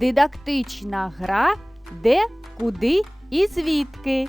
Дидактична гра де, куди і звідки.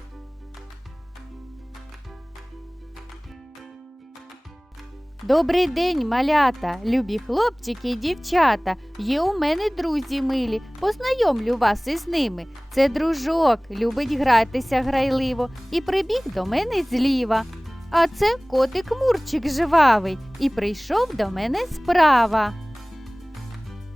Добрий день, малята, любі хлопчики і дівчата. Є у мене друзі милі. Познайомлю вас із ними. Це дружок, любить гратися грайливо і прибіг до мене зліва. А це котик Мурчик живавий і прийшов до мене справа.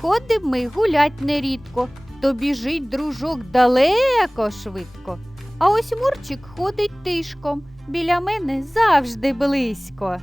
Ходим ми гулять нерідко, то біжить дружок далеко швидко. А ось Мурчик ходить тишком, біля мене завжди близько.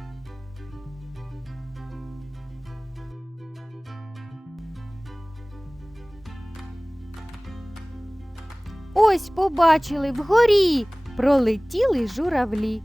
Ось побачили вгорі, пролетіли журавлі.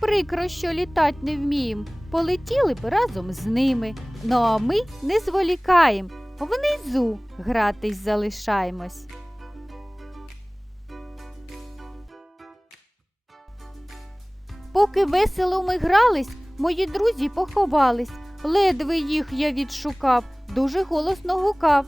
Прикро, що літать не вмієм, полетіли б разом з ними. Ну а ми не зволікаєм, внизу гратись залишаємось. Поки весело ми грались, мої друзі поховались. Ледве їх я відшукав, дуже голосно гукав.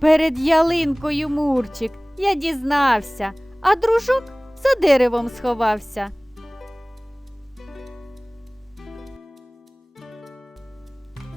Перед ялинкою Мурчик я дізнався, а дружок за деревом сховався.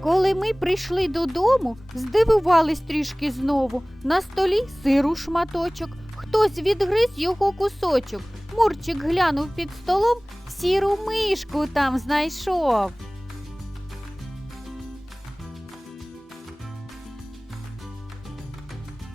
Коли ми прийшли додому, здивувались трішки знову. На столі сиру шматочок, хтось відгриз його кусочок. Мурчик глянув під столом, сіру мишку там знайшов.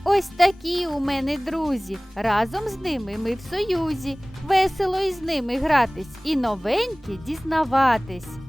Ось такі у мене друзі. Разом з ними ми в союзі. Весело із ними гратись і новеньке дізнаватись.